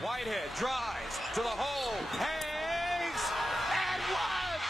Whitehead drives to the hole, hangs, and one!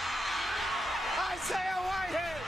Isaiah Whitehead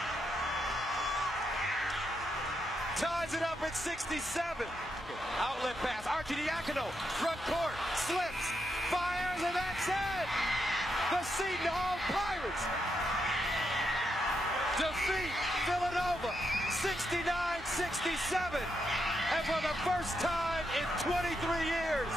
ties it up at 67. Outlet pass, Arcidiacono, front court, slips, fires, and that's it! The Seton Hall Pirates defeat Villanova 69-67. And for the first time in 23 years,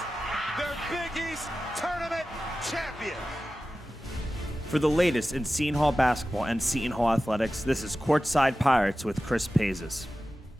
they're Big East tournament champions. For the latest in Seton Hall basketball and Seton Hall athletics, this is Courtside Pirates with Chris Paizes.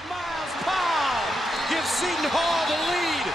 Myles Powell gives Seton Hall the lead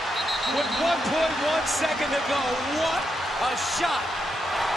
with 1.1 second to go. What a shot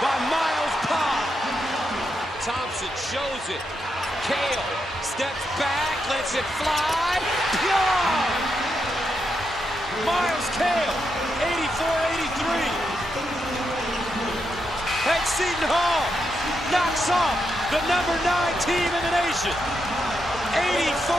by Myles Powell. Thompson shows it. Cale steps back, lets it fly. Pure! Myles Cale, 84-83. And Seton Hall knocks off the number nine team in the nation. 84-83.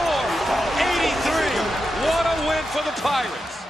What a win for the Pirates.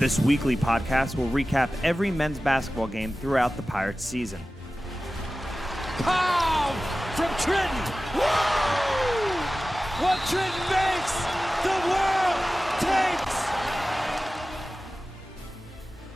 This weekly podcast will recap every men's basketball game throughout the Pirates season. Pow from Trenton. Woo! What Trenton makes, the world takes.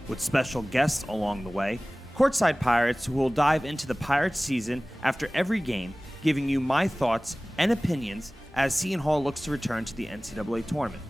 with special guests along the way. Courtside Pirates who will dive into the Pirates season after every game, giving you my thoughts and opinions as Seton Hall looks to return to the NCAA tournament.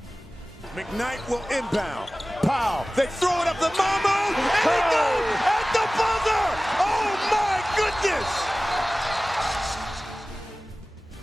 McKnight will inbound. Powell, they throw it up the Mamu, and it goes at the buzzer! Oh my goodness!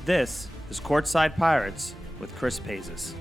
This is Courtside Pirates with Chris Paizes.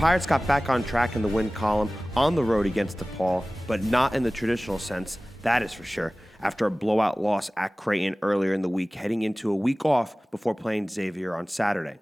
Pirates got back on track in the win column on the road against DePaul, but not in the traditional sense, that is for sure, after a blowout loss at Creighton earlier in the week, heading into a week off before playing Xavier on Saturday.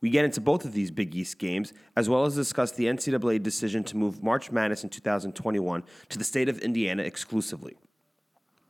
We get into both of these Big East games, as well as discuss the NCAA decision to move March Madness in 2021 to the state of Indiana exclusively.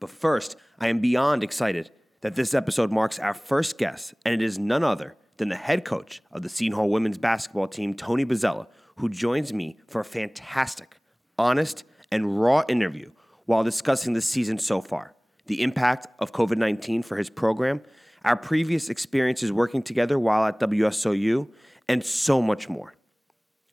But first, I am beyond excited that this episode marks our first guest, and it is none other than the head coach of the Seton Hall women's basketball team, Tony Bozzella, who joins me for a fantastic, honest, and raw interview while discussing the season so far, the impact of COVID 19 for his program, our previous experiences working together while at WSOU, and so much more.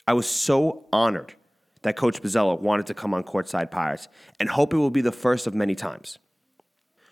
I was so honored that Coach Bozzella wanted to come on Courtside Pirates and hope it will be the first of many times.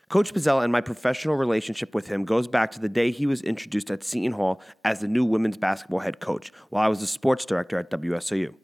Coach Bozzella and my professional relationship with him goes back to the day he was introduced at Seton Hall as the new women's basketball head coach while I was the sports director at WSOU.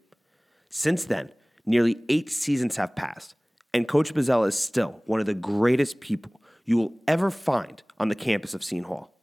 Since then, nearly eight seasons have passed, and Coach Bozzella is still one of the greatest people you will ever find on the campus of Seton Hall.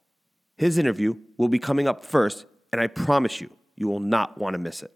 His interview will be coming up first, and I promise you, you will not want to miss it.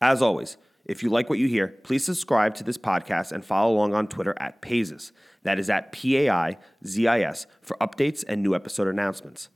As always, if you like what you hear, please subscribe to this podcast and follow along on Twitter at Paizes. That is at P A I Z I S for updates and new episode announcements.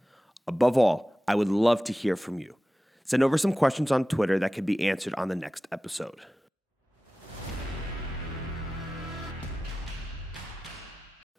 Above all, I would love to hear from you. Send over some questions on Twitter that can be answered on the next episode.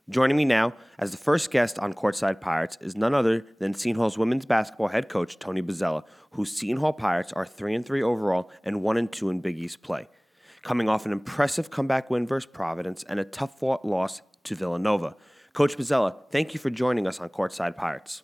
Joining me now as the first guest on Courtside Pirates is none other than Seton Hall's women's basketball head coach Tony Bozzella, whose Seton Hall Pirates are three and three overall and one and two in Big East play, coming off an impressive comeback win versus Providence and a tough fought loss to Villanova. Coach Bozzella, thank you for joining us on Courtside Pirates.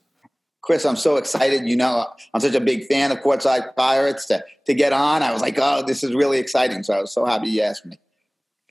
Chris, I'm so excited. You know, I'm such a big fan of Courtside Pirates to, to get on. I was like, oh, this is really exciting. So I was so happy you asked me.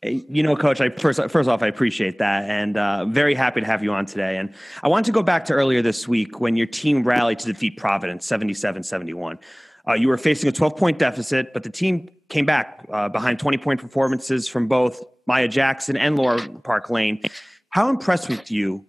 You know, Coach. I first first off, I appreciate that, and uh, very happy to have you on today. And I want to go back to earlier this week when your team rallied to defeat Providence, 77-71. Uh, you were facing a 12 point deficit, but the team came back uh, behind 20 point performances from both Maya Jackson and Lauren Park Lane. How impressed with you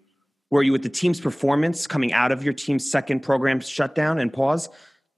were you with the team's performance coming out of your team's second program shutdown and pause,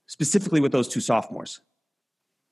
specifically with those two sophomores?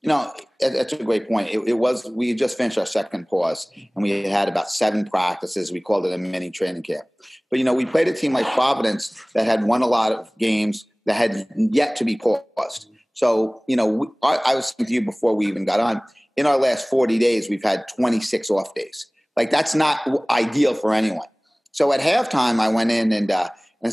You know, that- that's a great point. It, it was we just finished our second pause, and we had about seven practices. We called it a mini training camp. But you know, we played a team like Providence that had won a lot of games that had yet to be paused. So you know, we, I, I was saying to you before we even got on. In our last forty days, we've had twenty six off days. Like that's not ideal for anyone. So at halftime, I went in and uh, And I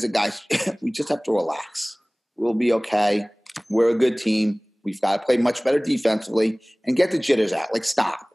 said, guys, we just have to relax. We'll be okay. We're a good team. We've got to play much better defensively and get the jitters out. Like, stop.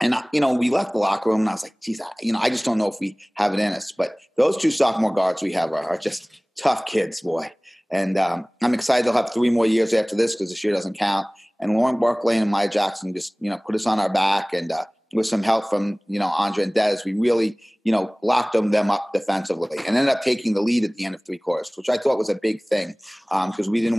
And, you know, we left the locker room and I was like, geez, I, you know, I just don't know if we have it in us. But those two sophomore guards we have are, are just tough kids, boy. And um, I'm excited they'll have three more years after this because this year doesn't count. And Lauren Park Lane and Maya Jackson just, you know, put us on our back and uh, with some help from, you know, Andre and Dez, we really, you know, locked them, them up defensively and ended up taking the lead at the end of three quarters, which I thought was a big thing because um, we didn't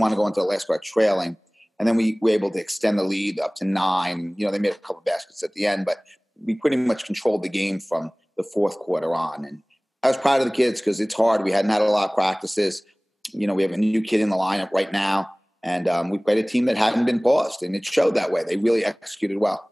want to go into the last part trailing. And then we were able to extend the lead up to nine. You know, they made a couple baskets at the end, but we pretty much controlled the game from the fourth quarter on. And I was proud of the kids because it's hard. We hadn't had a lot of practices. You know, we have a new kid in the lineup right now, and um, we played a team that hadn't been paused, and it showed that way. They really executed well.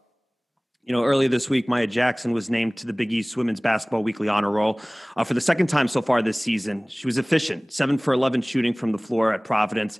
You know, earlier this week, Maya Jackson was named to the Big East Women's Basketball Weekly Honor Roll uh, for the second time so far this season. She was efficient, seven for 11 shooting from the floor at Providence.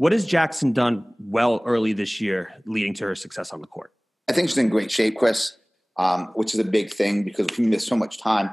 What has Jackson done well early this year, leading to her success on the court? I think she's in great shape, Chris, um, which is a big thing because we miss so much time.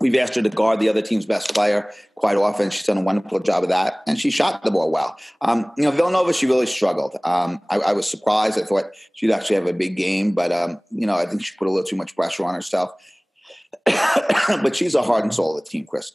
We've asked her to guard the other team's best player quite often. She's done a wonderful job of that, and she shot the ball well. Um, you know, Villanova, she really struggled. Um, I, I, was surprised. I thought she'd actually have a big game, but um, you know, I think she put a little too much pressure on herself. but she's a heart and soul of the team, Chris.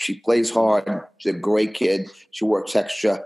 She plays hard. She's a great kid. She works extra.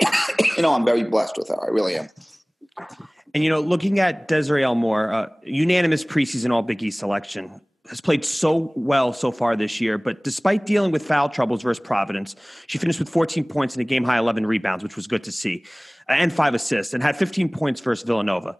you know, I'm very blessed with her. I really am. And you know, looking at Desiree Elmore, uh, unanimous preseason All Big East selection, has played so well so far this year. But despite dealing with foul troubles versus Providence, she finished with 14 points and a game high 11 rebounds, which was good to see, and five assists, and had 15 points versus Villanova.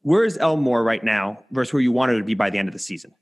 Where is Elmore right now versus where you want her to be by the end of the season?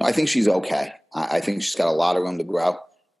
I think she's okay. I think she's got a lot of room to grow.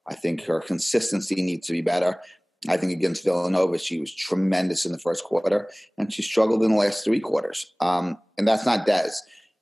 I think her consistency needs to be better. I think against Villanova, she was tremendous in the first quarter, and she struggled in the last three quarters. Um, and that's not Des.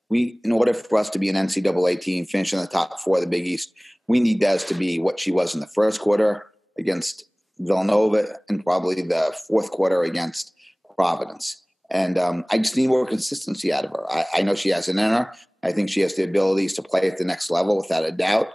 We, in order for us to be an NCAA team, finish in the top four of the Big East, we need Des to be what she was in the first quarter against Villanova, and probably the fourth quarter against Providence. And um, I just need more consistency out of her. I, I know she has it in her. I think she has the abilities to play at the next level without a doubt.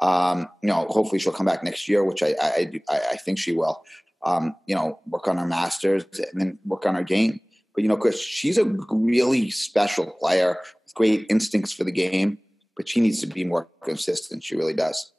Um, you know, hopefully she'll come back next year, which I I, I, I think she will. Um, you know, work on her masters and then work on her game. But you know, Chris, she's a really special player with great instincts for the game, but she needs to be more consistent. She really does.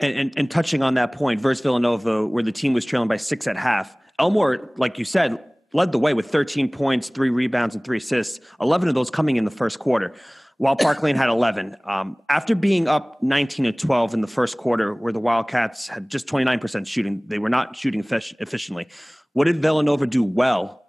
And, and, and touching on that point, versus Villanova, where the team was trailing by six at half, Elmore, like you said, led the way with 13 points, three rebounds, and three assists. 11 of those coming in the first quarter while Park Lane had 11. Um, after being up 19 to 12 in the first quarter, where the Wildcats had just 29% shooting, they were not shooting efficiently. What did Villanova do well?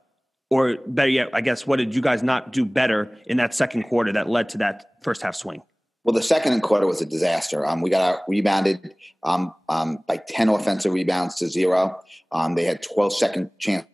Or better yet, I guess, what did you guys not do better in that second quarter that led to that first half swing? Well, the second quarter was a disaster. Um, we got rebounded um, um, by 10 offensive rebounds to zero. Um, they had 12 second chance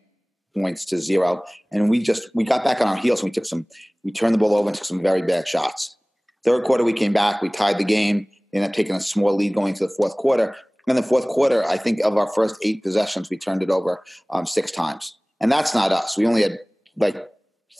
points to zero. And we just, we got back on our heels and we took some we turned the ball over and took some very bad shots. Third quarter, we came back. We tied the game. Ended up taking a small lead going to the fourth quarter. In the fourth quarter, I think of our first eight possessions, we turned it over um, six times. And that's not us. We only had like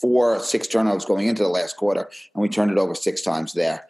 four, six turnovers going into the last quarter, and we turned it over six times there.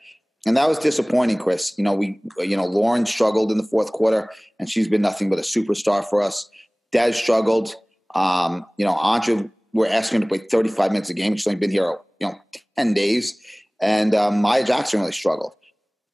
And that was disappointing, Chris. You know, we, you know, Lauren struggled in the fourth quarter, and she's been nothing but a superstar for us. Des struggled. Um, you know, Andre, we're asking him to play 35 minutes a game. She's only been here you know, 10 days. And um, Maya Jackson really struggled.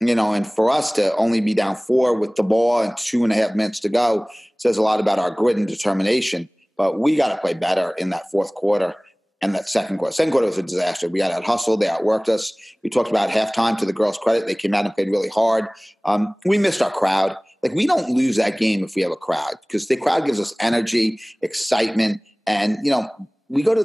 You know, and for us to only be down four with the ball and two and a half minutes to go says a lot about our grit and determination. But we got to play better in that fourth quarter and that second quarter. Second quarter was a disaster. We got out hustled. They outworked us. We talked about halftime to the girls' credit. They came out and played really hard. Um, we missed our crowd. Like we don't lose that game if we have a crowd because the crowd gives us energy, excitement, and you know we go to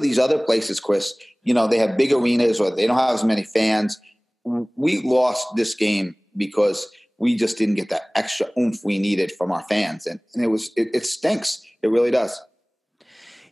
these other places, Chris, you know, they have big arenas or they don't have as many fans. We lost this game because we just didn't get that extra oomph we needed from our fans. And, and it was, it, it stinks. It really does.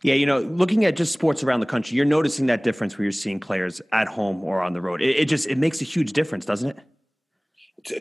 Yeah, you know, looking at just sports around the country, you're noticing that difference where you're seeing players at home or on the road. It, it just it makes a huge difference, doesn't it?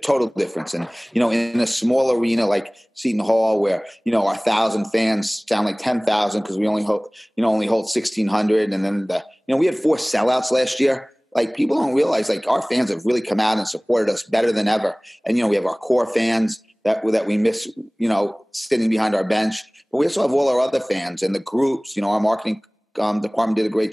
Total difference. And you know, in a small arena like Seton Hall, where you know our thousand fans sound like ten thousand because we only hold you know only hold sixteen hundred, and then the you know we had four sellouts last year. Like people don't realize like our fans have really come out and supported us better than ever. And you know we have our core fans. that that we miss, you know, sitting behind our bench. But we also have all our other fans and the groups. You know, our marketing um, department did a great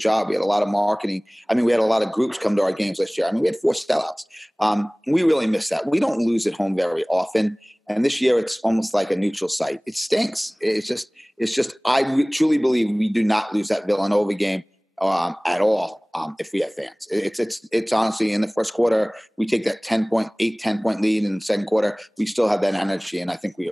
job. We had a lot of marketing. I mean, we had a lot of groups come to our games last year. I mean, we had four sellouts. Um, we really miss that. We don't lose at home very often, and this year it's almost like a neutral site. It stinks. It's just, it's just. I truly believe we do not lose that Villanova game um, at all um, if we have fans. It's it's it's honestly in the first quarter we take that 10 point, 8, 10 point lead in the second quarter. We still have that energy, and I think we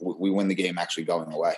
we win the game actually going away.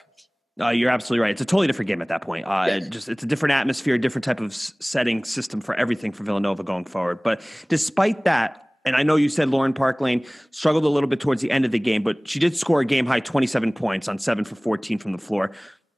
Uh, you're absolutely right. It's a totally different game at that point. Uh, yes. it just it's a different atmosphere, different type of setting system for everything for Villanova going forward. But despite that, and I know you said Lauren Parklane struggled a little bit towards the end of the game, but she did score a game high 27 points on seven for 14 from the floor.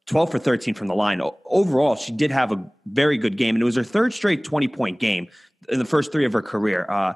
12 for 13 from the line. Overall, she did have a very good game, and it was her third straight 20 point game in the first three of her career. Uh,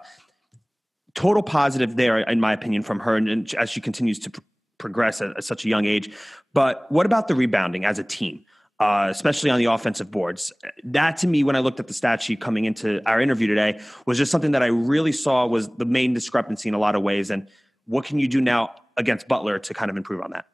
total positive there, in my opinion, from her, and, and as she continues to progress at, at, such a young age. But what about the rebounding as a team, uh, especially on the offensive boards? That to me, when I looked at the stat sheet coming into our interview today, was just something that I really saw was the main discrepancy in a lot of ways. And what can you do now against Butler to kind of improve on that?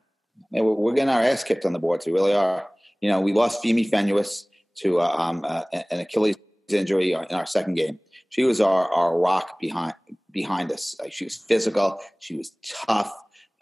we're, we're, getting our ass kicked on the boards. We really are. You know, we lost Femi Fenuis to uh, um, uh, an Achilles injury in our second game. She was our, our rock behind behind us. Like she was physical. She was tough.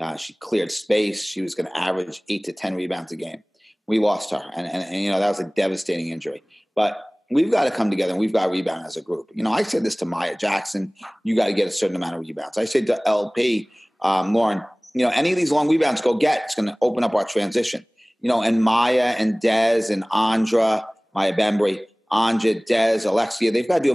Uh, she cleared space. She was going to average eight to ten rebounds a game. We lost her, and, and, and you know that was a devastating injury. But we've got to come together and we've got to rebound as a group. You know, I said this to Maya Jackson. You got to get a certain amount of rebounds. I said to LP um, Lauren you know, any of these long rebounds go get. It's going to open up our transition. You know, and Maya and Dez and Andra, Maya Bembry, Andra, Dez, Alexia, they've got to do a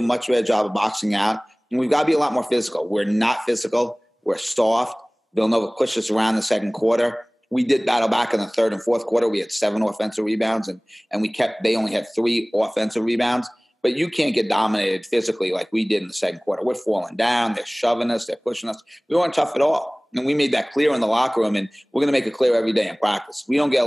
much better job of boxing out. And we've got to be a lot more physical. We're not physical. We're soft. Villanova pushed us around the second quarter. We did battle back in the third and fourth quarter. We had seven offensive rebounds, and, and we kept, they only had three offensive rebounds. But you can't get dominated physically like we did in the second quarter. We're falling down. They're shoving us. They're pushing us. We weren't tough at all. And we made that clear in the locker room, and we're going to make it clear every day in practice. We don't get a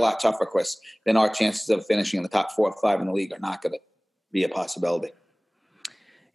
lot tougher, Chris, then our chances of finishing in the top four or five in the league are not going to be a possibility.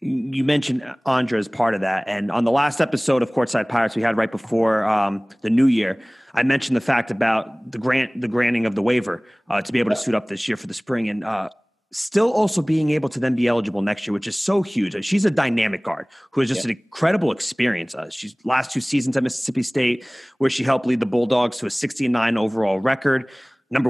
You mentioned Andra as part of that, and on the last episode of Courtside Pirates we had right before um, the new year, I mentioned the fact about the grant, the granting of the waiver uh, to be able to suit up this year for the spring, and uh, still also being able to then be eligible next year, which is so huge. She's a dynamic guard who has just yeah. an incredible experience. Uh, she's last two seasons at Mississippi State, where she helped lead the Bulldogs to a 69 overall record, number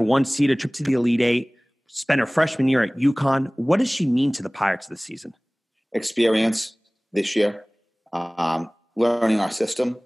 one seed, a trip to the Elite Eight, spent her freshman year at UConn. What does she mean to the Pirates this season? Experience this year, um, learning our system.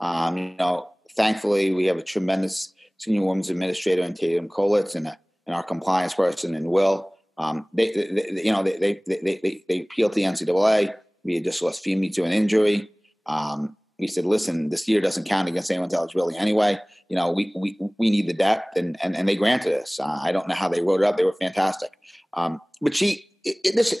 Um, you know, thankfully, we have a tremendous senior women's administrator in Tatum Kolitz and a and our compliance person and Will. Um, they, they, they, you know, they, they, they, they, they appealed to the NCAA. We had just lost Femi to an injury. Um, we said, listen, this year doesn't count against anyone's eligibility anyway. You know, we, we, we need the depth, and, and, and they granted us. Uh, I don't know how they wrote it up. They were fantastic. Um, but she, it, it,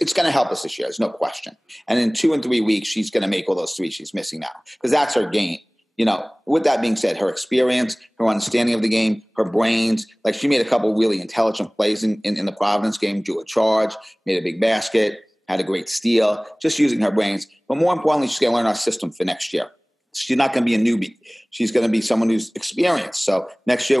it's going to help us this year. There's no question. And in two and three weeks, she's going to make all those three she's missing now because that's her game you know, with that being said, her experience, her understanding of the game, her brains, like she made a couple really intelligent plays in, in, in, the Providence game, drew a charge, made a big basket, had a great steal, just using her brains. But more importantly, she's going to learn our system for next year. She's not going to be a newbie. She's going to be someone who's experienced. So next year,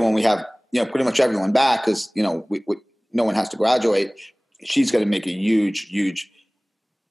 when we have, you know, pretty much everyone back, because, you know, we, we, no one has to graduate, she's going to make a huge, huge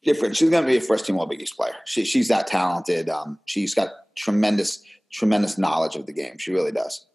difference. She's going to be a first team All Big East player. She, she's that talented. Um, she's got tremendous, tremendous knowledge of the game. She really does.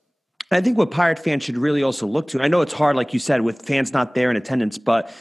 I think what Pirate fans should really also look to, I know it's hard, like you said, with fans not there in attendance, but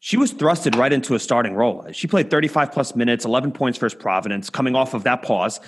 she was thrusted right into a starting role. She played 35 plus minutes, 11 points versus Providence, coming off of that pause.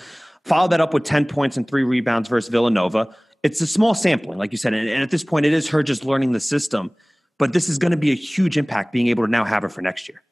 Followed that up with 10 points and three rebounds versus Villanova. It's a small sampling, like you said. And, at this point, it is her just learning the system. But this is going to be a huge impact being able to now have her for next year.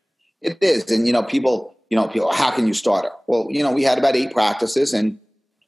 It is. And, you know, people you know, people, how can you start her? Well, you know, we had about eight practices and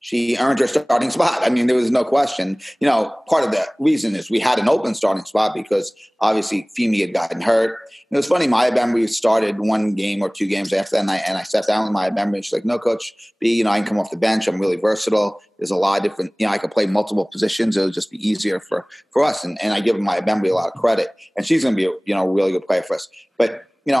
she earned her starting spot. I mean, there was no question. You know, part of the reason is we had an open starting spot because obviously Femi had gotten hurt. And it was funny, Maya Bembry started one game or two games after that, and I, and I sat down with Maya Bembry, and she's like, no, coach, B, you know, I can come off the bench. I'm really versatile. There's a lot of different, you know, I could play multiple positions. It'll just be easier for, for us. And, and I give Maya Bembry a lot of credit. And she's going to be, a, you know, a really good player for us. But, you know,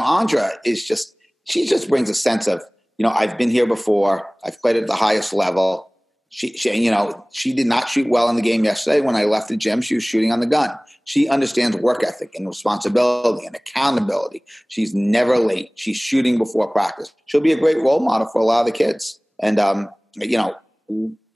Andra is just – she just brings a sense of, you know, I've been here before. I've played at the highest level. She, she, you know, she did not shoot well in the game yesterday. When I left the gym, she was shooting on the gun. She understands work ethic and responsibility and accountability. She's never late. She's shooting before practice. She'll be a great role model for a lot of the kids. And um, you know,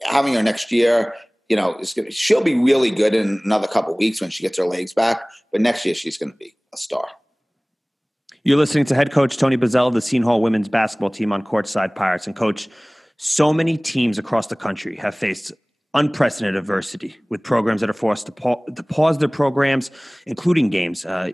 having her next year, you know, gonna, she'll be really good in another couple weeks when she gets her legs back. But next year, she's going to be a star. You're listening to head coach Tony Bozzella of the Seton Hall women's basketball team on Courtside Pirates. And coach, so many teams across the country have faced unprecedented adversity with programs that are forced to, pa- to pause their programs, including games. Uh,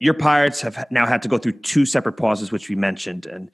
your Pirates have now had to go through two separate pauses, which we mentioned. And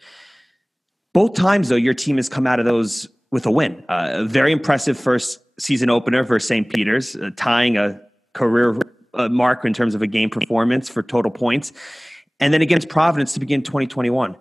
both times, though, your team has come out of those with a win. Uh, a very impressive first season opener versus St. Peter's, uh, tying a career uh, marker in terms of a game performance for total points. And then against Providence to begin 2021.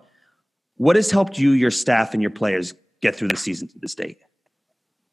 What has helped you, your staff, and your players get through the season to this date?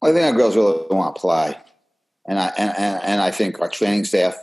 Well, I think our girls really want to play. And I, and, and, and I think our training staff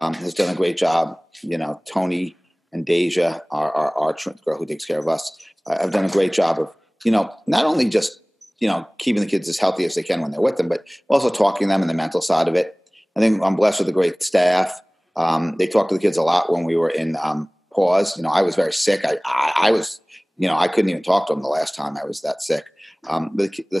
um, has done a great job. You know, Tony and Deja, our, our, our girl who takes care of us, uh, have done a great job of, you know, not only just you know, keeping the kids as healthy as they can when they're with them, but also talking them and the mental side of it. I think I'm blessed with a great staff. Um, they talked to the kids a lot when we were in um, pause. You know, I was very sick. I, I, I, was, you know, I couldn't even talk to them the last time I was that sick. Um, the, the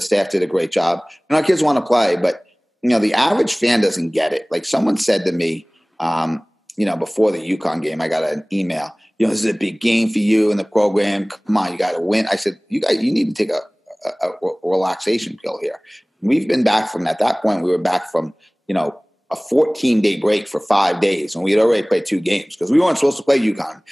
staff did a great job. And our kids want to play, but, you know, the average fan doesn't get it. Like someone said to me, um, you know, before the UConn game, I got an email. You know, this is a big game for you in the program. Come on, you got to win. I said, you guys, you need to take a a, a relaxation pill here. We've been back from at that point. We were back from you know a 14 day break for five days, and we had already played two games because we weren't supposed to play UConn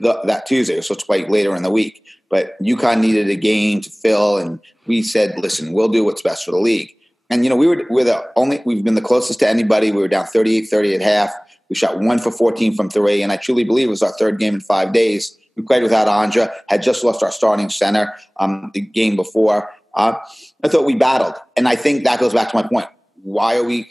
the, that Tuesday. We were supposed to play later in the week, but UConn needed a game to fill, and we said, "Listen, we'll do what's best for the league." And you know, we were we're the only we've been the closest to anybody. We were down 38-30 at half. We shot one for 14 from three, and I truly believe it was our third game in five days. We played without Andra, had just lost our starting center um, the game before. Uh, I thought we battled. And I think that goes back to my point. Why are we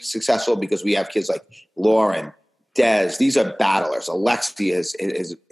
successful? Because we have kids like Lauren, Dez. These are battlers. Alexia has,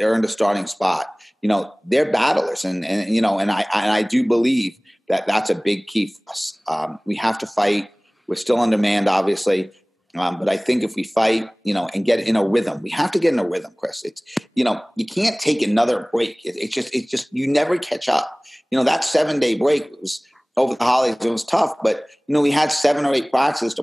earned a starting spot. You know, they're battlers. And, and you know, and I, and I do believe that that's a big key for us. Um, we have to fight. We're still on demand, obviously. Um, but I think if we fight, you know, and get in a rhythm, we have to get in a rhythm, Chris. It's, you know, you can't take another break. It, it's just, it's just, you never catch up. You know, that seven day break was over the holidays. It was tough, but you know, we had seven or eight practices to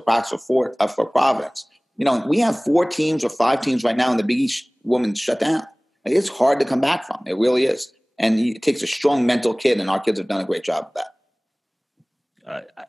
practice for uh, for Providence. You know, we have four teams or five teams right now in the Big East women's shut down. It's hard to come back from. It really is, and it takes a strong mental kid, and our kids have done a great job of that. Uh,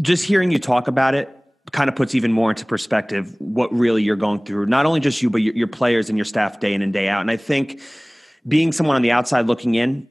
just hearing you talk about it kind of puts even more into perspective what really you're going through. Not only just you, but your, your players and your staff day in and day out. And I think being someone on the outside looking in,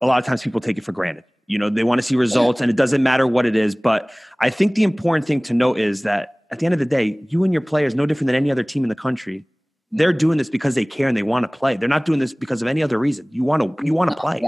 a lot of times people take it for granted. You know, they want to see results and it doesn't matter what it is. But I think the important thing to note is that at the end of the day, you and your players, no different than any other team in the country, they're doing this because they care and they want to play. They're not doing this because of any other reason. You want to you want to play.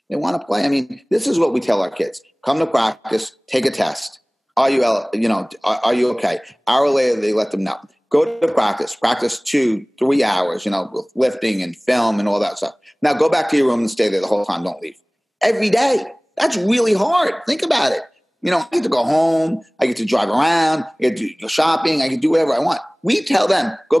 They want to play. I mean, this is what we tell our kids: come to practice, take a test, are you, you know, are, are you okay? Hour later, they let them know. Go to practice. Practice two, three hours, you know, with lifting and film and all that stuff. Now go back to your room and stay there the whole time. Don't leave. Every day. That's really hard. Think about it. You know, I get to go home. I get to drive around. I get to go shopping. I can do whatever I want. We tell them, go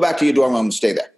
back to your dorm room and stay there.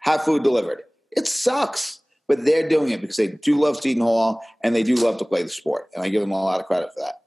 Have food delivered. It sucks, but they're doing it because they do love Seton Hall and they do love to play the sport. And I give them a lot of credit for that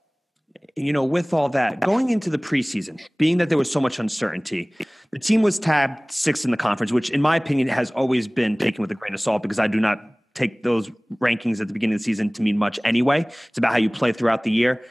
you know, with all that, going into the preseason, being that there was so much uncertainty, the team was tabbed sixth in the conference, which, in my opinion, has always been taken with a grain of salt because I do not take those rankings at the beginning of the season to mean much anyway. It's about how you play throughout the year.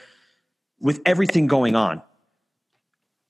With everything going on,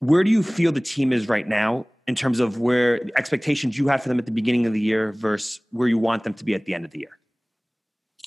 where do you feel the team is right now in terms of where the expectations you had for them at the beginning of the year versus where you want them to be at the end of the year?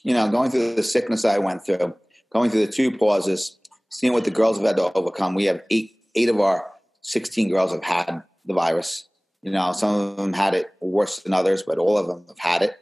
You know, going through the sickness I went through, going through the two pauses, seeing what the girls have had to overcome. We have eight eight of our sixteen girls have had the virus. You know, some of them had it worse than others, but all of them have had it.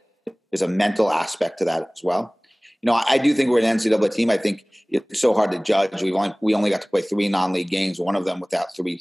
There's a mental aspect to that as well. You know, I, I do think we're an NCAA team. I think it's so hard to judge. We only we only got to play three non-league games. One of them without three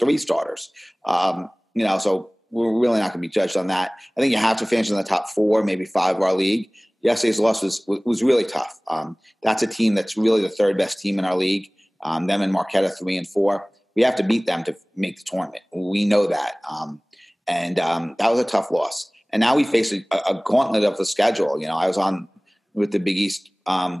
three starters. Um, you know, so we're really not going to be judged on that. I think you have to finish in the top four, maybe five of our league yesterday's loss was was really tough. Um, that's a team that's really the third best team in our league. Um, them and Marquette are three and four. We have to beat them to make the tournament. We know that, um, and um, that was a tough loss. And now we face a, a, gauntlet of the schedule. You know, I was on with the Big East um,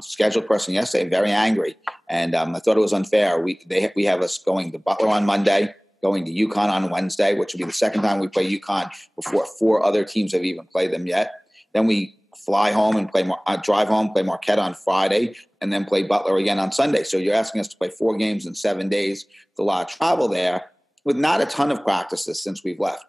schedule person yesterday, very angry, and um, I thought it was unfair. We they we have us going to Butler on Monday, going to UConn on Wednesday, which will be the second time we play UConn before four other teams have even played them yet. Then we fly home and play, uh, drive home, play Marquette on Friday, and then play Butler again on Sunday. So you're asking us to play four games in seven days a lot of travel there, with not a ton of practices since we've left.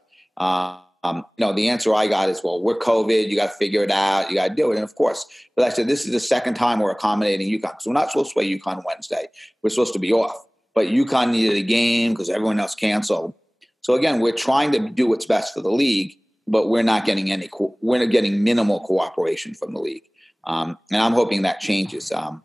Um, you know, the answer I got is, well, we're COVID. You got to figure it out. You got to do it. And of course, but I said this is the second time we're accommodating UConn. So we're not supposed to play UConn Wednesday. We're supposed to be off. But UConn needed a game because everyone else canceled. So again, we're trying to do what's best for the league but we're not getting any. We're not getting minimal cooperation from the league, um, and I'm hoping that changes. Um,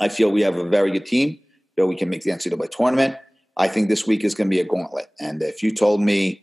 I feel we have a very good team. Feel we can make the NCAA tournament. I think this week is going to be a gauntlet. And if you told me,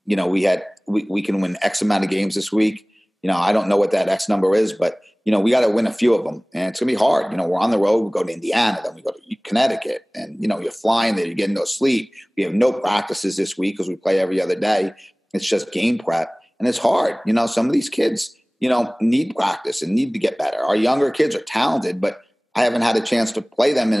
you know, we had we, we can win X amount of games this week, you know, I don't know what that X number is, but you know, we got to win a few of them, and it's to be hard. You know, we're on the road. We go to Indiana, then we go to Connecticut, and you know, you're flying there. You're getting no sleep. We have no practices this week because we play every other day. It's just game prep and it's hard. You know, some of these kids, you know, need practice and need to get better. Our younger kids are talented, but I haven't had a chance to play them in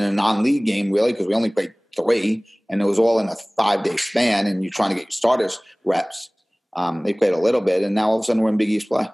a non-league game really because we only played three, and it was all in a five-day span. And you're trying to get your starters reps. Um, they played a little bit, and now all of a sudden we're in Big East play.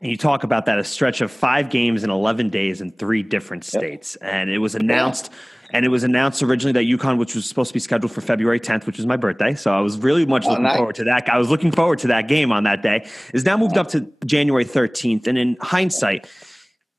And you talk about that a stretch of five games in 11 days in three different states. Yep. And it was announced. Yeah and it was announced originally that UConn, which was supposed to be scheduled for February 10th, which was my birthday. So I was really much oh, looking nice. forward to that. I was looking forward to that game on that day. Is now moved up to January 13th. And in hindsight,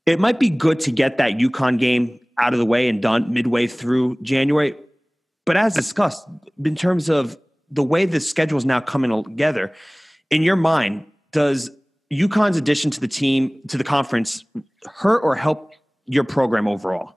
it might be good to get that UConn game out of the way and done midway through January. But as discussed, in terms of the way the schedule is now coming together, in your mind, does UConn's addition to the team, to the conference, hurt or help your program overall?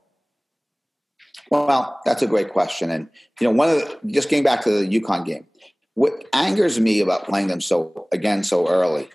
Well, that's a great question. And, you know, one of the, just getting back to the UConn game, what angers me about playing them so, again, so early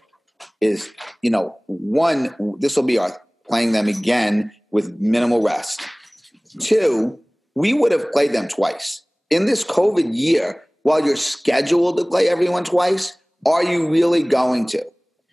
is, you know, one, this will be our playing them again with minimal rest. Two, we would have played them twice. In this COVID year, while you're scheduled to play everyone twice, are you really going to?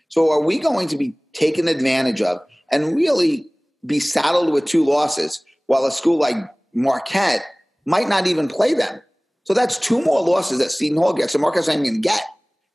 So are we going to be taken advantage of and really be saddled with two losses while a school like Marquette might not even play them. So that's two more losses that Seton Hall gets, and Marquette's not even get.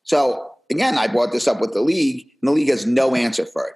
So again, I brought this up with the league, and the league has no answer for it.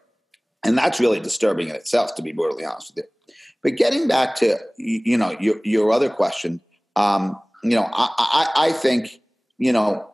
And that's really disturbing in itself, to be brutally honest with you. But getting back to you know your your other question, um, you know, I, I, I think you know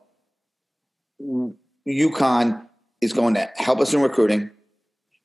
UConn is going to help us in recruiting.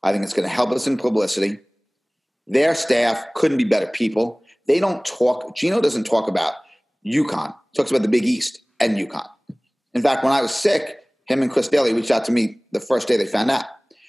I think it's going to help us in publicity. Their staff couldn't be better people. They don't talk. Gino doesn't talk about UConn. He talks about the Big East and UConn. In fact, when I was sick, him and Chris Dailey reached out to me the first day they found out.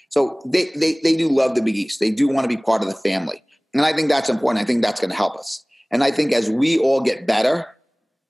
So they they they do love the Big East. They do want to be part of the family, and I think that's important. I think that's going to help us. And I think as we all get better,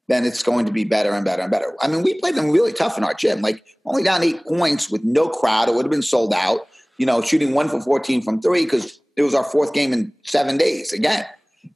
then it's going to be better and better and better. I mean, we played them really tough in our gym. Like only down eight points with no crowd. It would have been sold out. You know, shooting one for fourteen from three because it was our fourth game in seven days again.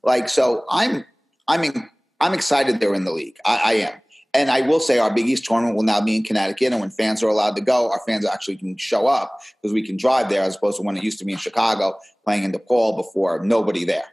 Like so, I'm I'm in, I'm excited they're in the league. I, I, am, and I will say our Big East tournament will now be in Connecticut, and when fans are allowed to go, our fans actually can show up because we can drive there as opposed to when it used to be in Chicago playing in DePaul before nobody there.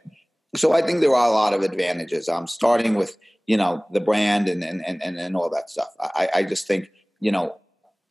So I think there are a lot of advantages. Um, starting with you know the brand and and and and all that stuff. I, I just think you know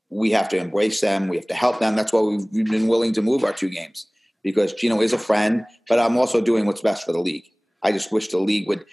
we have to embrace them. We have to help them. That's why we've, we've been willing to move our two games because Gino is a friend, but I'm also doing what's best for the league. I just wish the league would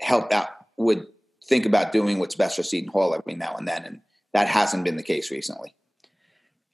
help out, would think about doing what's best for Seton Hall every now and then, and that hasn't been the case recently.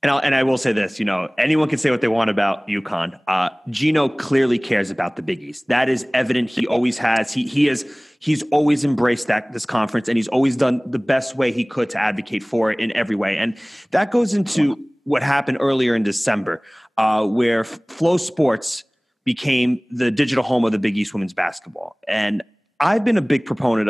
And, I'll, and I will say this, you know, anyone can say what they want about UConn. Uh, Gino clearly cares about the Big East. That is evident. He always has. He he is he's always embraced that this conference, and he's always done the best way he could to advocate for it in every way. And that goes into what happened earlier in December, uh, where FloSports became the digital home of the Big East women's basketball. And I've been a big proponent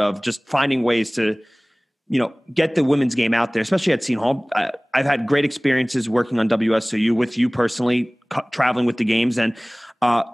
of just finding ways to, you know, get the women's game out there, especially at Seton Hall. I, have had great experiences working on WSOU with you personally, traveling with the games. And uh,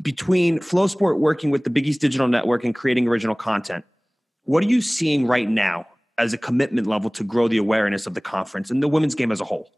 between FloSport working with the Big East Digital Network and creating original content, what are you seeing right now as a commitment level to grow the awareness of the conference and the women's game as a whole?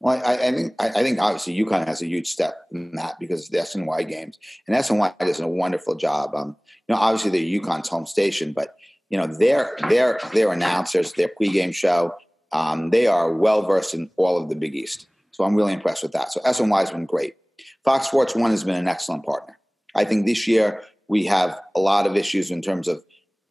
Well, I, I think I, think obviously UConn has a huge step in that because the SNY games, and SNY does a wonderful job. Um, know, obviously they're UConn's home station, but you know their their their announcers, their pregame show, um, they are well versed in all of the Big East. So I'm really impressed with that. So SNY has been great. Fox Sports One has been an excellent partner. I think this year we have a lot of issues in terms of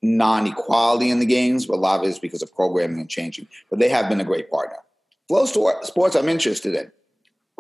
non-equality in the games, but a lot of it is because of programming and changing. But they have been a great partner. FloSports I'm interested in.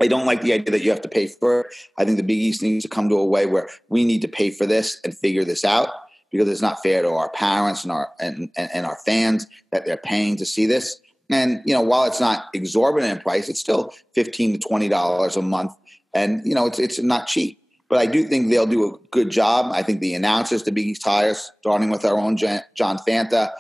I don't like the idea that you have to pay for it. I think the Big East needs to come to a way where we need to pay for this and figure this out because it's not fair to our parents and our and, and, and our fans that they're paying to see this. And you know, while it's not exorbitant in price, it's still fifteen to twenty dollars a month, and you know, it's it's not cheap. But I do think they'll do a good job. I think the announcers to Big East Tires, starting with our own John Fanta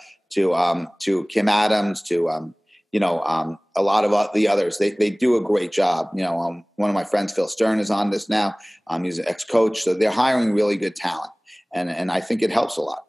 to um, to Kim Adams to um, you know, um, a lot of the others, they, they do a great job. You know, um, one of my friends, Phil Stern, is on this now. Um, he's an ex coach. So they're hiring really good talent. And, and I think it helps a lot.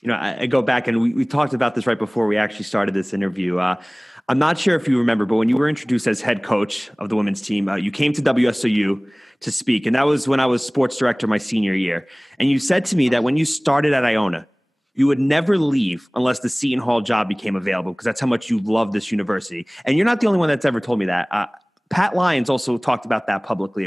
You know, I, I go back and we, we, talked about this right before we actually started this interview. Uh, I'm not sure if you remember, but when you were introduced as head coach of the women's team, uh, you came to WSOU to speak. And that was when I was sports director my senior year. And you said to me that when you started at Iona, you would never leave unless the Seton Hall job became available because that's how much you love this university. And you're not the only one that's ever told me that. Uh, Pat Lyons also talked about that publicly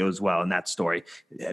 as well in that story,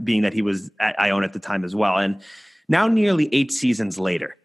being that he was at Iona at the time as well. And now, nearly eight seasons later,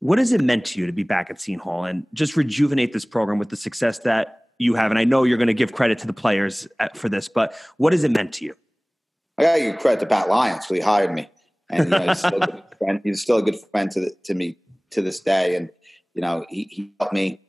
what has it meant to you to be back at Seton Hall and just rejuvenate this program with the success that you have? And I know you're going to give credit to the players for this, but what has it meant to you? I got to give credit to Pat Lyons, who he hired me and you know, he's, still friend, he's, still a good friend to the, to me to this day. And you know, he, he helped me.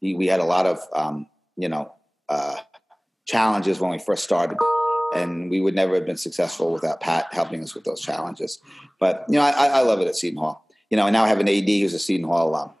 He, we had a lot of um, you know uh, challenges when we first started, and we would never have been successful without Pat helping us with those challenges. But you know, I, I love it at Seton Hall. You know, and now I have an AD who's a Seton Hall alum,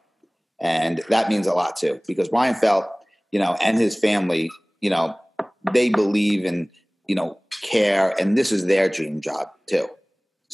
and that means a lot too because Bryan Felt, you know, and his family, you know, they believe in you know care, and this is their dream job too.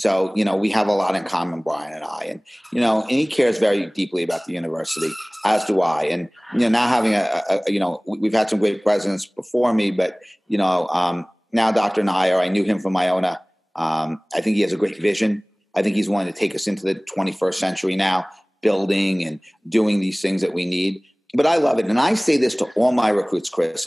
So, you know, we have a lot in common, Bryan and I. And, you know, and he cares very deeply about the university, as do I. And, you know, now having a, a you know, we've had some great presidents before me, but, you know, um, now Dr. Nyre, I knew him from Iona. Um, I think he has a great vision. I think he's wanting to take us into the 21st century now, building and doing these things that we need. But I love it. And I say this to all my recruits, Chris.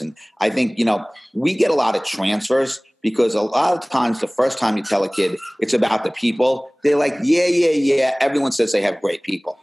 And I think, you know, we get a lot of transfers because a lot of times the first time you tell a kid it's about the people, they're like, yeah, yeah, yeah. Everyone says they have great people.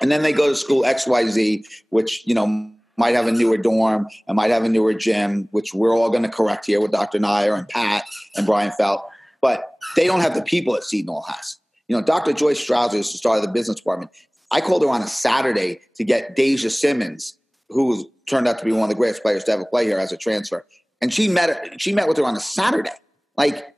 And then they go to school XYZ, which, you know, might have a newer dorm and might have a newer gym, which we're all going to correct here with Dr. Nyre and Pat and Bryan Felt. But they don't have the people that Seton Hall has. You know, Dr. Joyce Strawser is the start of the business department. I called her on a Saturday to get Daisha Simmons, who turned out to be one of the greatest players to ever play here as a transfer and she met she met with her on a Saturday. Like,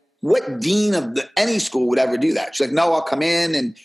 what dean of the, any school would ever do that? She's like, no, I'll come in, and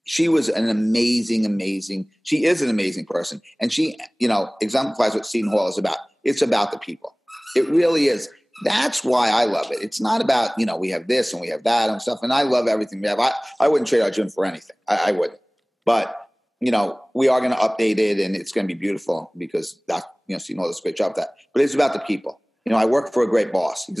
she was an amazing, amazing. She is an amazing person, and she, you know, exemplifies what Seton Hall is about. It's about the people. It really is. That's why I love it. It's not about you know we have this and we have that and stuff. And I love everything we have. I, I wouldn't trade our gym for anything. I, I wouldn't. But you know we are going to update it and it's going to be beautiful because that you know Seton Hall does a great job of that. But it's about the people. You know, I work for a great boss. He's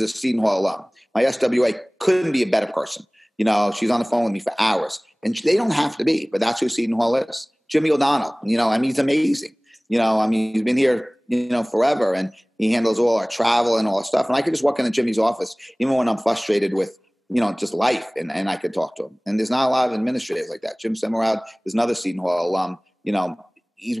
a Seton Hall alum. My SWA couldn't be a better person. You know, she's on the phone with me for hours, and they don't have to be, but that's who Seton Hall is. Jimmy O'Donnell. You know, I mean, he's amazing. You know, I mean, he's been here, you know, forever, and he handles all our travel and all that stuff. And I could just walk into Jimmy's office, even when I'm frustrated with, you know, just life, and, and I could talk to him. And there's not a lot of administrators like that. Jim Semmerad is another Seton Hall alum. You know, he's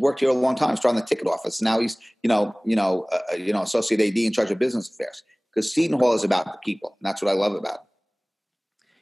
worked here a long time. He's on the ticket office. Now he's you know you know uh, uh you know associate AD in charge of business affairs because Seton Hall is about the people. And that's what I love about it.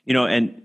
You know, and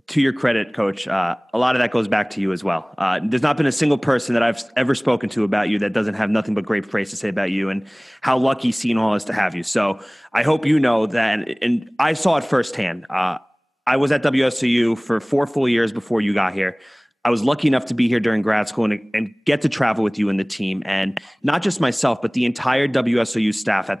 to your credit, Coach, uh, a lot of that goes back to you as well. Uh, there's not been a single person that I've ever spoken to about you that doesn't have nothing but great praise to say about you and how lucky Seton Hall is to have you. So I hope you know that, and I saw it firsthand. Uh, I was at WSOU for four full years before you got here. I was lucky enough to be here during grad school and, and, get to travel with you and the team. And not just myself, but the entire WSOU staff at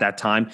that time.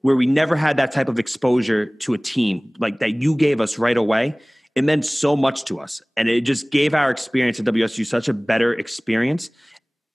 where we never had that type of exposure to a team like that you gave us right away. It meant so much to us. And it just gave our experience at WSU such a better experience.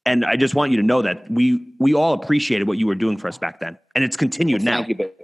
And I just want you to know that we we all appreciated what you were doing for us back then. And it's continued well, now. Thank you, but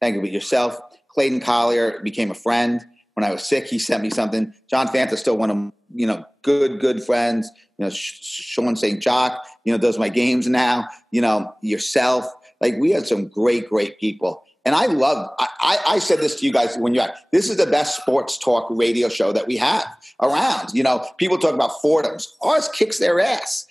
thank you. But yourself, Clayton Collier became a friend. When I was sick, he sent me something. John Fanta still one of you know good good friends. You know, Sean St. Jock, you know, does my games now. You know, yourself. Like we had some great, great people. And I love, I, I, said this to you guys when you're at, this is the best sports talk radio show that we have around. You know, people talk about Fordham's. Ours kicks their ass.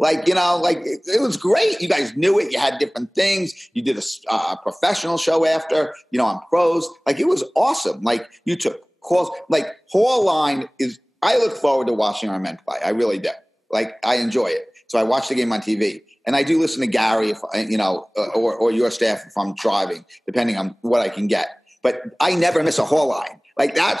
Like, you know, like it, it was great. You guys knew it. You had different things. You did a uh, professional show after, you know, on pros. Like it was awesome. Like you took calls. Like Hall line is, I look forward to watching our men play. I really do. Like I enjoy it. So I watch the game on TV. And I do listen to Gary, if you know, uh, or, or your staff if I'm driving, depending on what I can get. But I never miss a Hall line. Like that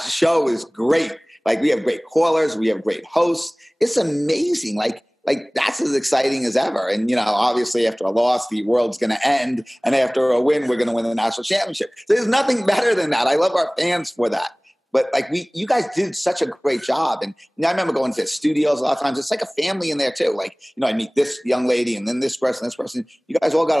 show is great. Like we have great callers, we have great hosts. It's amazing. Like like that's as exciting as ever. And you know, obviously after a loss, the world's going to end, and after a win, we're going to win the national championship. So there's nothing better than that. I love our fans for that. But like we, you guys did such a great job, and you know, I remember going to the studios a lot of times. It's like a family in there too. Like you know, I meet this young lady, and then this person, this person. You guys all got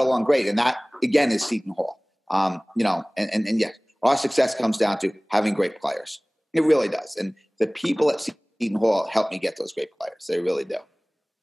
along great, and that again is Seton Hall. Um, you know, and and, and yes, our success comes down to having great players. It really does, and the people at Seton Hall help me get those great players. They really do.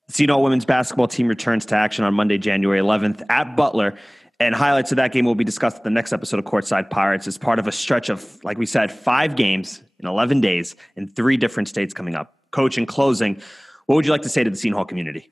Seton Hall women's basketball team returns to action on Monday, January 11th at Butler. And highlights of that game will be discussed in the next episode of Courtside Pirates as part of a stretch of, like we said, five games in 11 days in three different states coming up. Coach, in closing, what would you like to say to the Seton Hall community?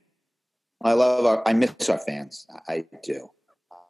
I love our, I miss our fans. I do.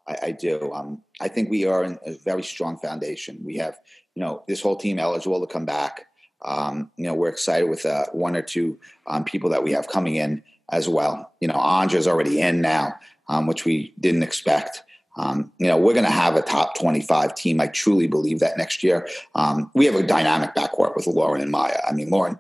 I, I do. Um, I think we are in a very strong foundation. We have, you know, this whole team eligible to come back. Um, you know, we're excited with uh, one or two um, people that we have coming in as well. You know, Andra's already in now, um, which we didn't expect. Um, you know, we're going to have a top 25 team. I truly believe that next year. Um, we have a dynamic backcourt with Lauren and Maya. I mean, Lauren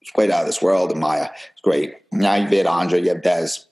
is quite out of this world, and Maya is great. Now you've had Andre, you have Dez,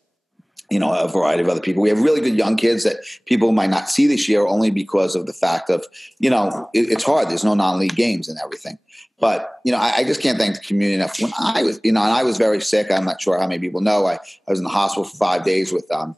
you know, a variety of other people. We have really good young kids that people might not see this year only because of the fact of, you know, it, it's hard. There's no non-league games and everything. But, you know, I, I, just can't thank the community enough. When I was, you know, and I was very sick. I'm not sure how many people know. I, I was in the hospital for five days with um,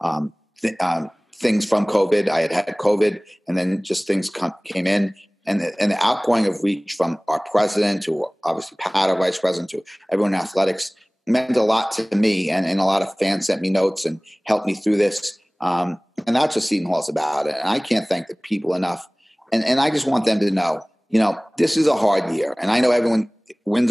um, th- um, things from COVID. I had had COVID, and then just things come, came in. And the, and the outgoing of reach from our president to obviously Pat, our vice president, to everyone in athletics meant a lot to me. And, and a lot of fans sent me notes and helped me through this. Um, and that's what Seton Hall's about. And I can't thank the people enough. And, and I just want them to know, you know, this is a hard year. And I know everyone, wins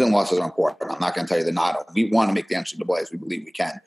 and losses are important. I'm not going to tell you they're not. We want to make the answer to NCAA. As we believe we can.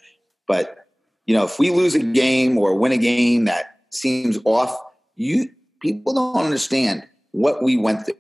But you know, if we lose a game or win a game that seems off, you people don't understand what we went through.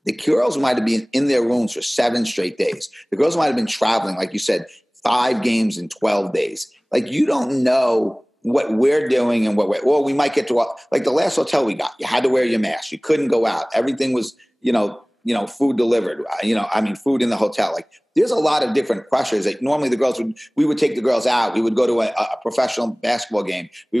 The girls might have been in their rooms for seven straight days. The girls might have been traveling, like you said, five games in 12 days. Like you don't know what we're doing and what we're, well, we might get to, like the last hotel we got, you had to wear your mask. You couldn't go out. Everything was, you know, you know, food delivered, uh, you know, I mean, food in the hotel. Like there's a lot of different pressures that normally the girls would, we would take the girls out. We would go to a, a professional basketball game. We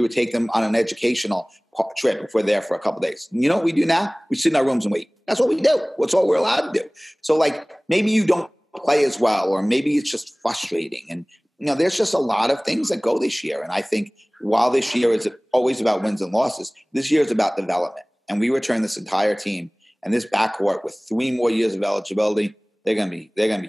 would take them on an educational trip if we're there for a couple days. You know what we do now? We sit in our rooms and wait. That's what we do. That's all we're allowed to do. So like maybe you don't play as well, or maybe it's just frustrating. And, you know, there's just a lot of things that go this year. And I think while this year is always about wins and losses, this year is about development. And we return this entire team – and this backcourt with three more years of eligibility, they're gonna be they're gonna be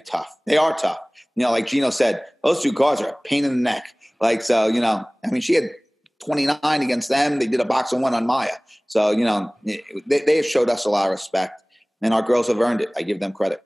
tough. They are tough. You know, like Geno said, those two guards are a pain in the neck. Like so, you know, I mean, she had 29 against them. They did a box and one on Maya. So you know, they, they have showed us a lot of respect, and our girls have earned it. I give them credit.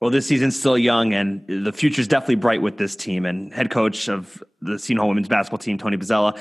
Well, this season's still young, and the future's definitely bright with this team. And head coach of the Seton Hall women's basketball team, Tony Bozzella,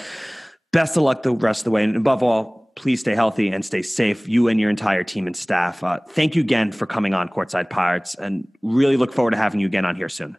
best of luck the rest of the way. And above all, please stay healthy and stay safe, you and your entire team and staff. Uh, thank you again for coming on Courtside Pirates and really look forward to having you again on here soon.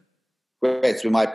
Great. It's been my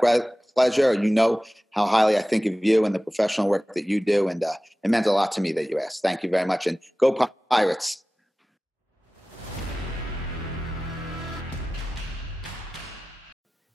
pleasure. You know how highly I think of you and the professional work that you do. And uh, it meant a lot to me that you asked. Thank you very much. And go Pirates.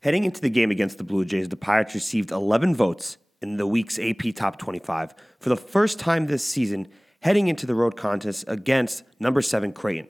Heading into the game against the Blue Jays, the Pirates received 11 votes in the week's AP Top 25 for the first time this season, heading into the road contest against number seven Creighton.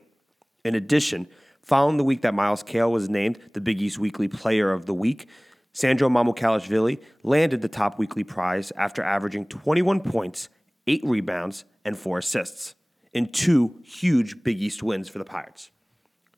In addition, following the week that Myles Cale was named the Big East Weekly Player of the Week, Sandro Mamukelashvili landed the top weekly prize after averaging 21 points, 8 rebounds, and 4 assists in two huge Big East wins for the Pirates.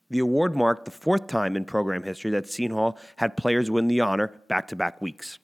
The award marked the fourth time in program history that Seton Hall had players win the honor back to back weeks.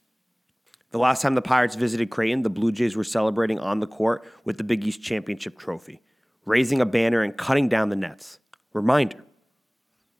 The last time the Pirates visited Creighton, the Blue Jays were celebrating on the court with the Big East Championship trophy, raising a banner and cutting down the nets. Reminder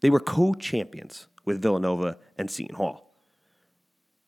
they were co champions with Villanova and Seton Hall.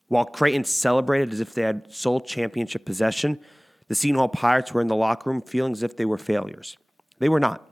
While Creighton celebrated as if they had sole championship possession, the Seton Hall Pirates were in the locker room feeling as if they were failures. They were not.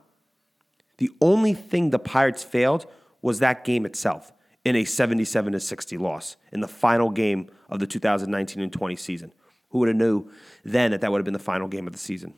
The only thing the Pirates failed was that game itself in a 77 to 60 loss in the final game of the 2019 and 20 season. Who would have knew then that that would have been the final game of the season?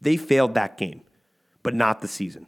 They failed that game, but not the season.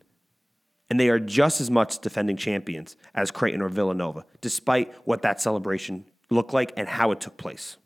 And they are just as much defending champions as Creighton or Villanova, despite what that celebration looked like and how it took place.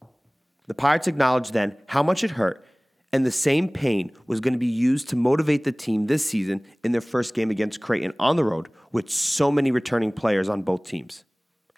The Pirates acknowledged then how much it hurt and the same pain was going to be used to motivate the team this season in their first game against Creighton on the road with so many returning players on both teams.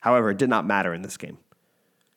However, it did not matter in this game.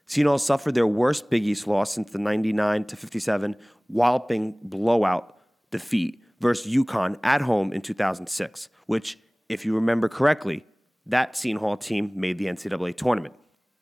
Seton suffered their worst Big East loss since the 99 to 57 walloping blowout defeat versus UConn at home in 2006, which, if you remember correctly, that Seton Hall team made the NCAA tournament.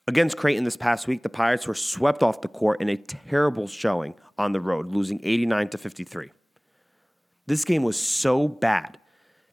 Against Creighton this past week, the Pirates were swept off the court in a terrible showing on the road, losing 89 to 53. This game was so bad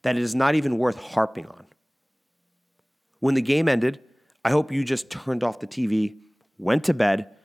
that it is not even worth harping on. When the game ended, I hope you just turned off the TV, went to bed,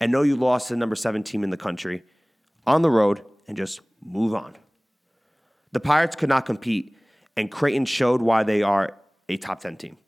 and know you lost to the number seven team in the country on the road and just move on. The Pirates could not compete, and Creighton showed why they are a top 10 team.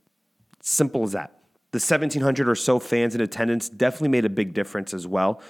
Simple as that the 1,700 or so fans in attendance definitely made a big difference as well.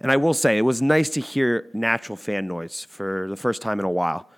And I will say, it was nice to hear natural fan noise for the first time in a while.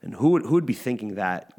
And who would, who would be thinking that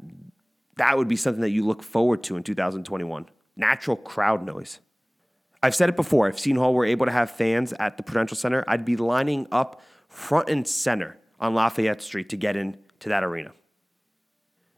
that would be something that you look forward to in 2021? Natural crowd noise. I've said it before if Seton Hall were able to have fans at the Prudential Center, I'd be lining up front and center on Lafayette Street to get into that arena.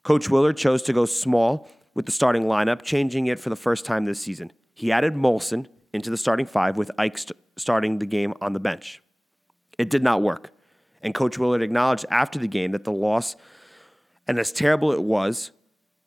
Coach Willard chose to go small with the starting lineup, changing it for the first time this season. He added Molson into the starting five with Ike st- starting the game on the bench. It did not work. And Coach Willard acknowledged after the game that the loss, and as terrible it was,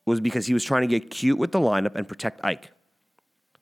was because he was trying to get cute with the lineup and protect Ike.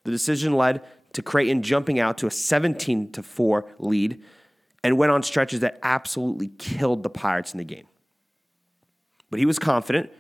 The decision led to Creighton jumping out to a 17 to 4 lead and went on stretches that absolutely killed the Pirates in the game. But he was confident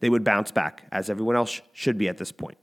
they would bounce back, as everyone else should be at this point.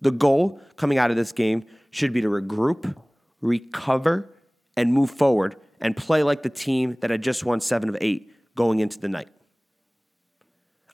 The goal coming out of this game should be to regroup, recover, and move forward and play like the team that had just won seven of eight going into the night.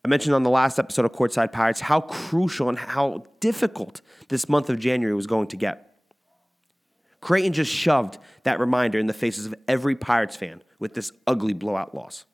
I mentioned on the last episode of Courtside Pirates how crucial and how difficult this month of January was going to get. Creighton just shoved that reminder in the faces of every Pirates fan with this ugly blowout loss.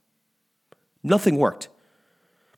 Nothing worked.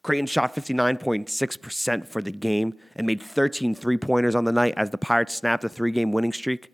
Creighton shot 59.6% for the game and made 13 three pointers on the night as the Pirates snapped a three game winning streak.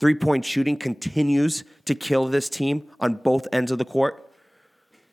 Three point shooting continues to kill this team on both ends of the court.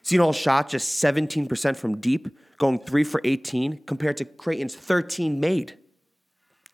Hall shot just 17% from deep, going three for 18, compared to Creighton's 13 made.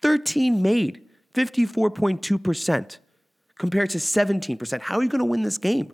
13 made, 54.2%, compared to 17%. How are you going to win this game?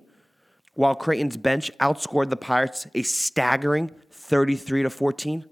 While Creighton's bench outscored the Pirates a staggering 33 to 14.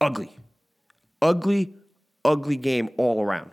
Ugly. Ugly, ugly game all around.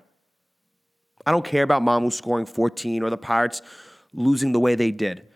I don't care about Mamu scoring 14 or the Pirates losing the way they did.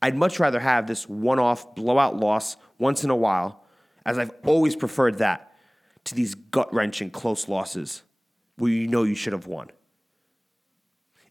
I'd much rather have this one off blowout loss once in a while, as I've always preferred that to these gut wrenching close losses where you know you should have won.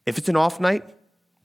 If it's an off night,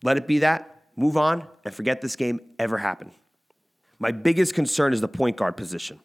let it be that move on, and forget this game ever happened. My biggest concern is the point guard position,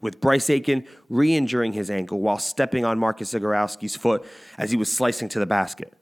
with Bryce Aiken re injuring his ankle while stepping on Marcus Zegarowski's foot as he was slicing to the basket.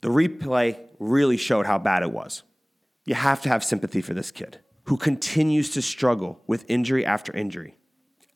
The replay really showed how bad it was. You have to have sympathy for this kid who continues to struggle with injury after injury.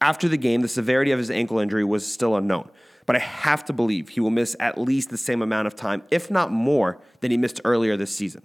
After the game, the severity of his ankle injury was still unknown, but I have to believe he will miss at least the same amount of time, if not more, than he missed earlier this season.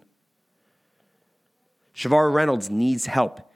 Shavar Reynolds needs help.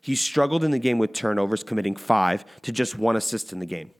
He struggled in the game with turnovers, committing five to just one assist in the game.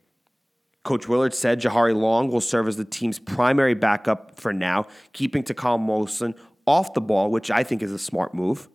Coach Willard said Jahari Long will serve as the team's primary backup for now, keeping Takal Molson off the ball, which I think is a smart move,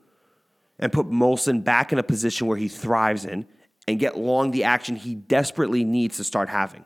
and put Molson back in a position where he thrives in and get Long the action he desperately needs to start having.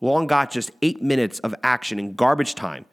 Long got just eight minutes of action in garbage time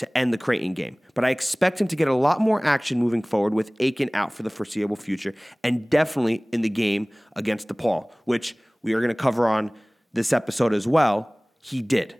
to end the Creighton game, but I expect him to get a lot more action moving forward with Aiken out for the foreseeable future and definitely in the game against DePaul, which we are going to cover on this episode as well. He did.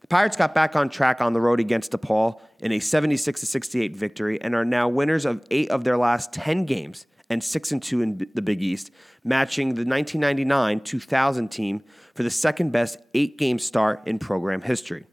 The Pirates got back on track on the road against DePaul in a 76 68 victory and are now winners of eight of their last 10 games and 6 and 2 in the Big East, matching the 1999 2000 team for the second best eight game start in program history.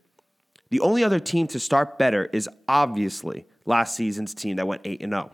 The only other team to start better is obviously last season's team that went 8 and 0.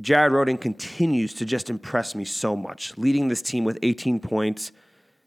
Jared Rhoden continues to just impress me so much, leading this team with 18 points,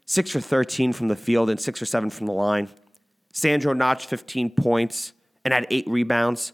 6 for 13 from the field, and 6 for 7 from the line. Sandro notched 15 points and had 8 rebounds,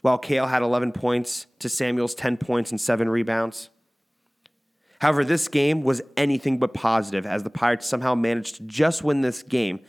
while Cale had 11 points to Samuel's 10 points and 7 rebounds. However, this game was anything but positive as the Pirates somehow managed to just win this game,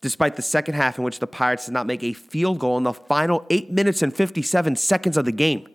despite the second half in which the Pirates did not make a field goal in the final 8 minutes and 57 seconds of the game.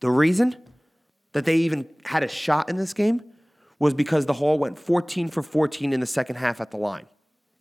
The reason that they even had a shot in this game was because the Hall went 14 for 14 in the second half at the line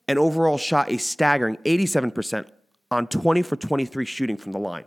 and overall shot a staggering 87% on 20 for 23 shooting from the line,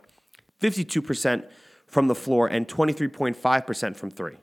52% from the floor, and 23.5% from three.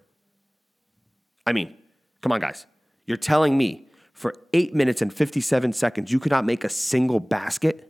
I mean, come on, guys. You're telling me for eight minutes and 57 seconds you could not make a single basket?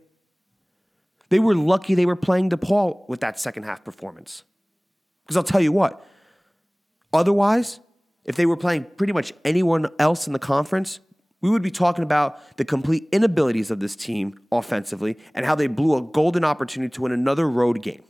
They were lucky they were playing DePaul with that second half performance. Because I'll tell you what, otherwise, if they were playing pretty much anyone else in the conference, we would be talking about the complete inabilities of this team offensively and how they blew a golden opportunity to win another road game.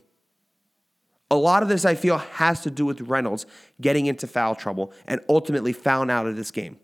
A lot of this, I feel, has to do with Reynolds getting into foul trouble and ultimately found out of this game.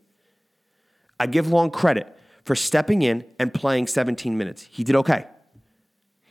I give Long credit for stepping in and playing 17 minutes. He did okay.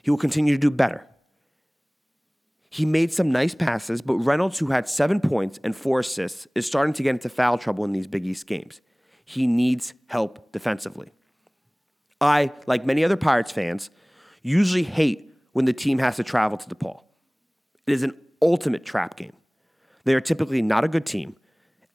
He will continue to do better. He made some nice passes, but Reynolds, who had seven points and four assists, is starting to get into foul trouble in these Big East games. He needs help defensively. I, like many other Pirates fans, usually hate when the team has to travel to DePaul. It is an ultimate trap game. They are typically not a good team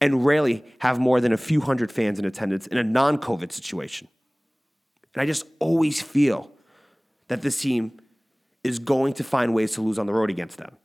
and rarely have more than a few hundred fans in attendance in a non COVID situation. And I just always feel that this team is going to find ways to lose on the road against them.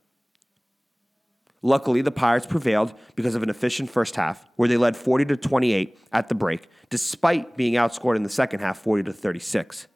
Luckily, the Pirates prevailed because of an efficient first half, where they led 40 to 28 at the break, despite being outscored in the second half 40 to 36.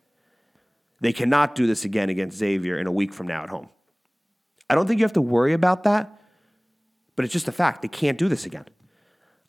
They cannot do this again against Xavier in a week from now at home. I don't think you have to worry about that, but it's just a fact. They can't do this again.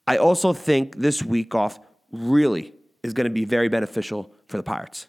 I also think this week off really is going to be very beneficial for the Pirates.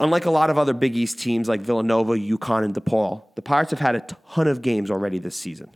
Unlike a lot of other Big East teams like Villanova, UConn, and DePaul, the Pirates have had a ton of games already this season.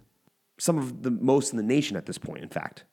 Some of the most in the nation at this point, in fact.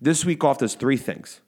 This week off does three things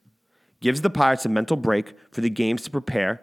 gives the Pirates a mental break for the games to prepare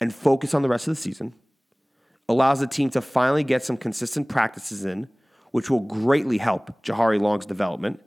and focus on the rest of the season, allows the team to finally get some consistent practices in, which will greatly help Jahari Long's development,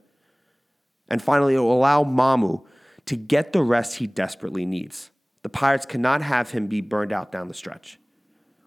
and finally, it will allow Mamu to get the rest he desperately needs. The Pirates cannot have him be burned out down the stretch,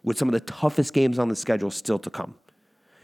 with some of the toughest games on the schedule still to come.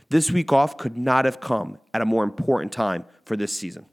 This week off could not have come at a more important time for this season.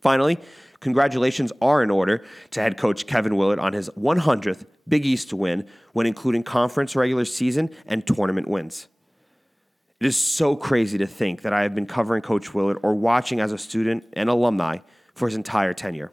Finally, congratulations are in order to head coach Kevin Willard on his 100th Big East win when including conference regular season and tournament wins. It is so crazy to think that I have been covering Coach Willard or watching as a student and alumni for his entire tenure.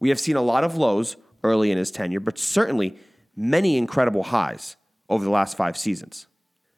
We have seen a lot of lows early in his tenure, but certainly many incredible highs over the last five seasons.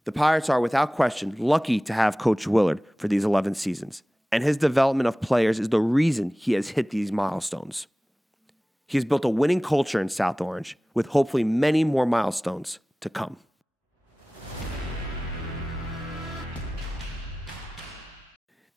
The Pirates are, without question, lucky to have Coach Willard for these 11 seasons, and his development of players is the reason he has hit these milestones. He has built a winning culture in South Orange with hopefully many more milestones to come.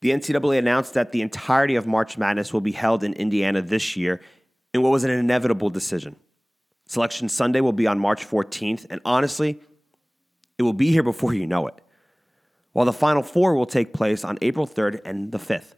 The NCAA announced that the entirety of March Madness will be held in Indiana this year in what was an inevitable decision. Selection Sunday will be on March 14th, and honestly, it will be here before you know it. While the Final Four will take place on April 3rd and the 5th.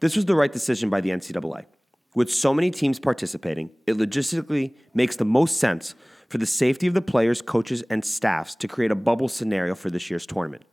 This was the right decision by the NCAA. With so many teams participating, it logistically makes the most sense for the safety of the players, coaches, and staffs to create a bubble scenario for this year's tournament.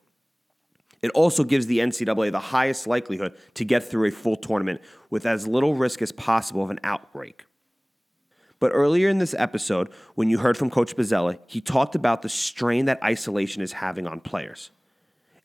It also gives the NCAA the highest likelihood to get through a full tournament with as little risk as possible of an outbreak. But earlier in this episode, when you heard from Coach Bozzella, he talked about the strain that isolation is having on players.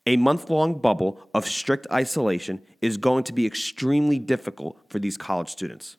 A month long bubble of strict isolation is going to be extremely difficult for these college students.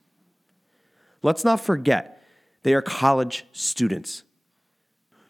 Let's not forget, they are college students.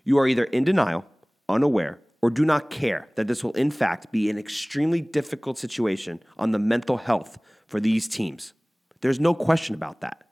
You are either in denial, unaware, or do not care that this will, in fact, be an extremely difficult situation on the mental health for these teams. There's no question about that.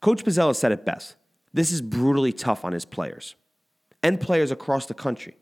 Coach Bozzella said it best. This is brutally tough on his players and players across the country,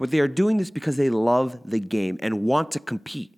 but they are doing this because they love the game and want to compete.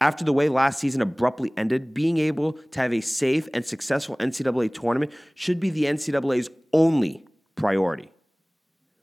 After the way last season abruptly ended, being able to have a safe and successful NCAA tournament should be the NCAA's only priority.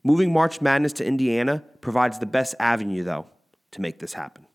Moving March Madness to Indiana provides the best avenue, though, to make this happen.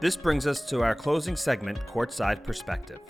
This brings us to our closing segment, Courtside Perspective.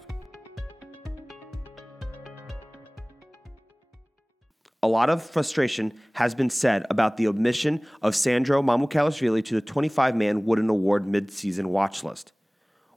A lot of frustration has been said about the omission of Sandro Mamukelashvili to the 25 man Wooden Award midseason watch list.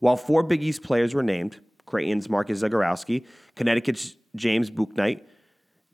While four Big East players were named Creighton's Marcus Zegarowski, Connecticut's James Bouknight,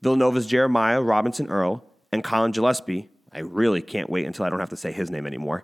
Villanova's Jeremiah Robinson Earl, and Collin Gillespie. I really can't wait until I don't have to say his name anymore.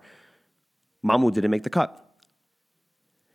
Mamu didn't make the cut.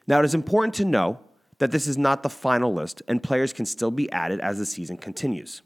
Now, it is important to know that this is not the final list, and players can still be added as the season continues.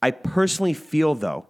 I personally feel, though,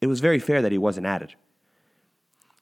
it was very fair that he wasn't added.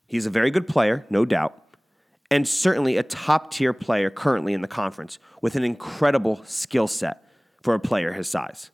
He's a very good player, no doubt, and certainly a top tier player currently in the conference with an incredible skill set for a player his size.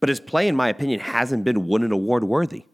But his play, in my opinion, hasn't been Wooden Award worthy.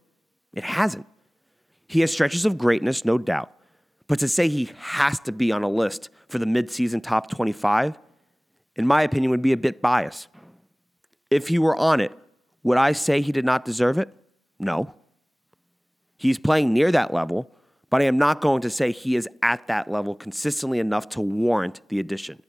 It hasn't. He has stretches of greatness, no doubt. But to say he has to be on a list for the midseason top 25, in my opinion, would be a bit biased. If he were on it, would I say he did not deserve it? No. He's playing near that level, but I am not going to say he is at that level consistently enough to warrant the addition.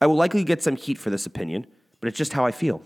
I will likely get some heat for this opinion, but it's just how I feel.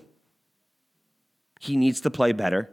He needs to play better,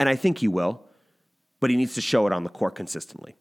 and I think he will, but he needs to show it on the court consistently.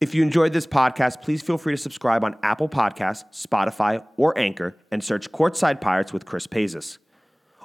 If you enjoyed this podcast, please feel free to subscribe on Apple Podcasts, Spotify, or Anchor and search Courtside Pirates with Chris Paizis.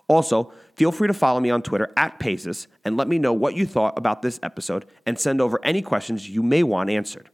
Also, feel free to follow me on Twitter at Paizis and let me know what you thought about this episode and send over any questions you may want answered.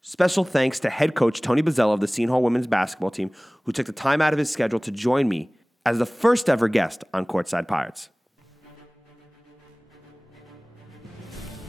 Special thanks to head coach Tony Bozzella of the Seton Hall women's basketball team, who took the time out of his schedule to join me as the first ever guest on Courtside Pirates.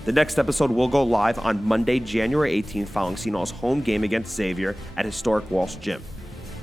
The next episode will go live on Monday, January 18th, following Seton Hall's home game against Xavier at historic Walsh Gym.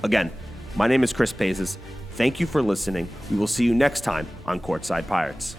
Again, my name is Chris Paizis. Thank you for listening. We will see you next time on Courtside Pirates.